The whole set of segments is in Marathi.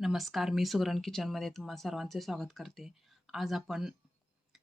नमस्कार मी सुगरण किचनमध्ये तुम्हा सर्वांचे स्वागत करते. आज आपण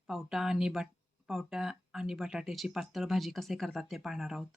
पावटा आणि बट पावटा आणि बटाट्याची पातळ भाजी कसे करतात ते पाहणार आहोत.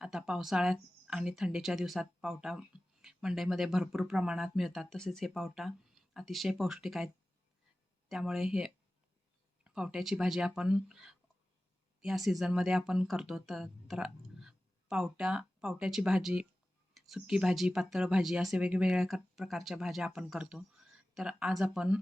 आता पावसाळ्यात आणि थंडीच्या दिवसात पावटा मंडईमध्ये भरपूर प्रमाणात मिळतात तसेच हे पावटा अतिशय पौष्टिक आहेत. त्यामुळे हे पावट्याची भाजी आपण या सीझनमध्ये आपण करतो. तर तर पावटा पावट्याची भाजी सुकी भाजी पातळ भाजी असे वेगवेगळ्या क प्रकारच्या भाज्या आपण करतो. तर आज आपण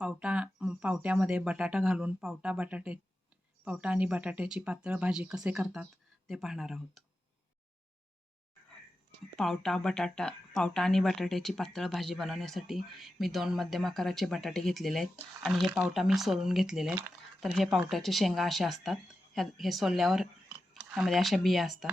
पावटा पावट्यामध्ये बटाटा घालून पावटा बटाटे पावटा आणि बटाट्याची पातळ भाजी कसे करतात ते पाहणार आहोत. पावटा बटाटा पावटा आणि बटाट्याची पातळ भाजी बनवण्यासाठी मी दोन मध्यम आकाराचे बटाटे घेतलेले आहेत आणि हे पावटा मी सोलून घेतलेले आहेत. तर हे पावट्याचे शेंगा असे असतात. ह्या हे सोलल्यावर ह्यामध्ये अशा बिया असतात.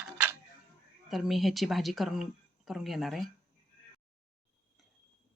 तर मी ह्याची भाजी करून करून घेणार आहे.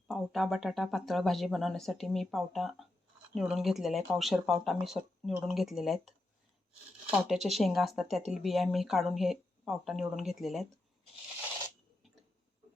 पावटा बटाटा पातळ भाजी बनवण्यासाठी मी पावटा निवडून घेतलेला आहे. पावशेर पावटा मी स निवडून घेतलेले आहेत. पावट्याच्या शेंगा असतात त्यातील बिया मी काढून हे पावटा निवडून घेतलेले आहेत.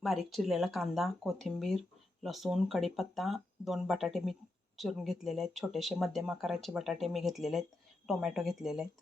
बारीक चिरलेला कांदा कोथिंबीर लसूण कढीपत्ता दोन बटाटे मी चिरून घेतलेले आहेत. छोटेसे मध्यम आकाराचे बटाटे मी घेतलेले आहेत. टोमॅटो घेतलेले आहेत.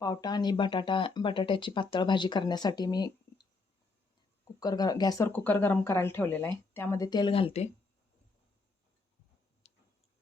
पावटा आणि बटाटा बटाट्याची पातळ भाजी करण्यासाठी मी कुकर गर गॅसवर कुकर गरम करायला ठेवलेला आहे. त्यामध्ये तेल घालते.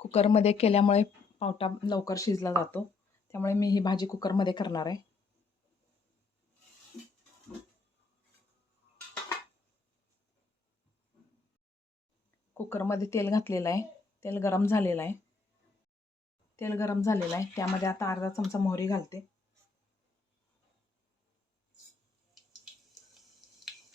कुकरमध्ये केल्यामुळे पावटा लवकर शिजला जातो. त्यामुळे मी ही भाजी कुकरमध्ये करणार आहे. कुकरमध्ये तेल घातलेलं आहे. तेल गरम झालेलं आहे. तेल गरम झालेलं आहे. त्यामध्ये आता अर्धा चमचा मोहरी घालते.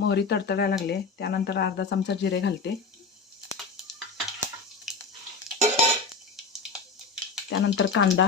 मोहरी तडतडायला लागले. त्यानंतर अर्धा चमचा जिरे घालते. त्यानंतर कांदा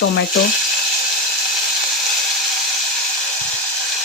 टोमॅटो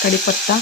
कढीपत्ता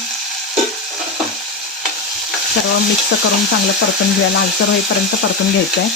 सर्व मिक्स करून चांगलं परतून घ्यायला लालसर होईपर्यंत परतून घ्यायचं आहे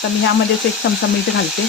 आता मी ह्यामध्येच एक चमचा मीठ घालते.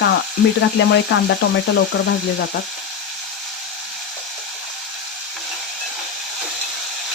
का मीठ घातल्यामुळे कांदा टोमॅटो लवकर भाजले जातात.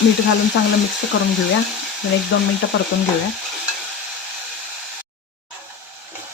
मीठ घालून चांगलं मिक्स करून घेऊया. आणि एक दोन मिनटं परतून घेऊया.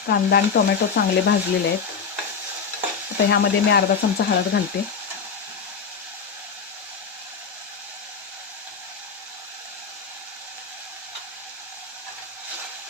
कांदा आणि टोमॅटो चांगले भाजलेले आहेत. आता ह्यामध्ये मी अर्धा चमचा हळद घालते.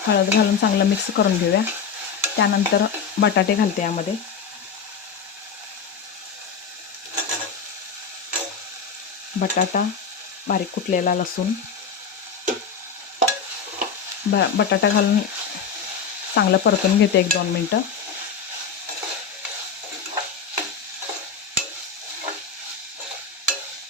हळद घालून चांगलं मिक्स करून घेऊया. त्यानंतर बटाटे घालते यामध्ये. बटाटा बारीक कुटलेला लसूण. ब बटाटा घालून चांगलं परतून घेते एक दोन मिनटं.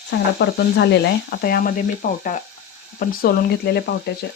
चांगलं परतून झालेलं आहे. आता यामध्ये मी पावटा आपण सोलून घेतलेले पावट्याच्या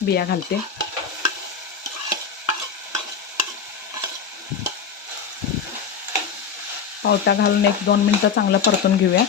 बिया घालते. पावटा घालून एक दोन मिनटं चांगलं परतून घेऊया.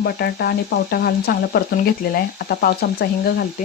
बटाटा आणि पावटा घालून चांगलं परतून घेतलेलं आहे. आता पाव चमचा हिंग घालते.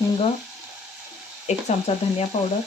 हिंग एक चमचा धनिया पावडर.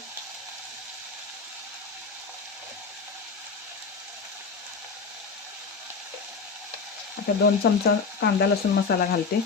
आता दोन चमचा कांदा लसूण मसाला घालते.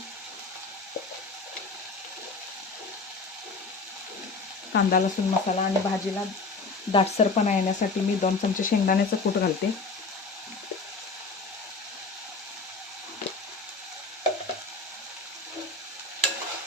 कांदा लसूण मसाला आणि भाजीला दाटसरपणा येण्यासाठी मी दोन चमचे शेंगदाण्याचं कूट घालते.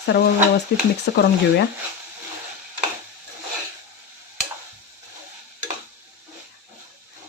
सर्व व्यवस्थित मिक्स करून घेऊया.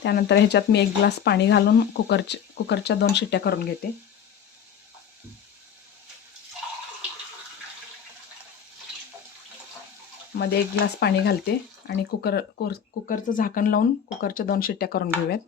त्यानंतर ह्याच्यात मी एक ग्लास पाणी घालून कुकरच्या कुकरच्या दोन शिट्ट्या करून घेते. मध्ये एक ग्लास पाणी घालते आणि कुकर कोर कुकरचं झाकण लावून कुकरच्या दोन शिट्ट्या करून घेऊयात.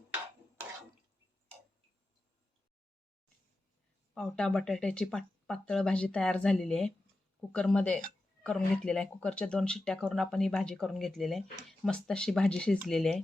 पावटा बटाट्याची पात पातळ भाजी तयार झालेली आहे. कुकरमध्ये करून घेतलेलं आहे. कुकरच्या दोन शिट्ट्या करून आपण ही भाजी करून घेतलेली आहे. मस्त अशी भाजी शिजलेली आहे.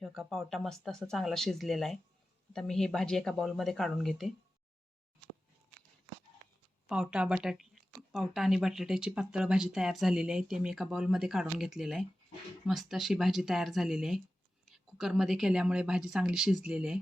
हे बघा पावटा मस्त असं चांगला शिजलेला आहे. आता मी ही भाजी एका बाउलमध्ये काढून घेते. पावटा बटाट पावटा आणि बटाट्याची पातळ भाजी तयार झालेली आहे. ते मी एका बाउलमध्ये काढून घेतलेलं आहे. मस्त अशी भाजी तयार झालेली आहे. कुकरमध्ये केल्यामुळे भाजी चांगली शिजलेली आहे.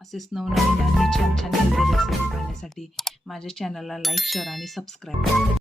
असेच नवनवीन आणि छान छान रेसिपी पाहण्यासाठी माझ्या चॅनलला लाईक शेअर आणि सबस्क्राईब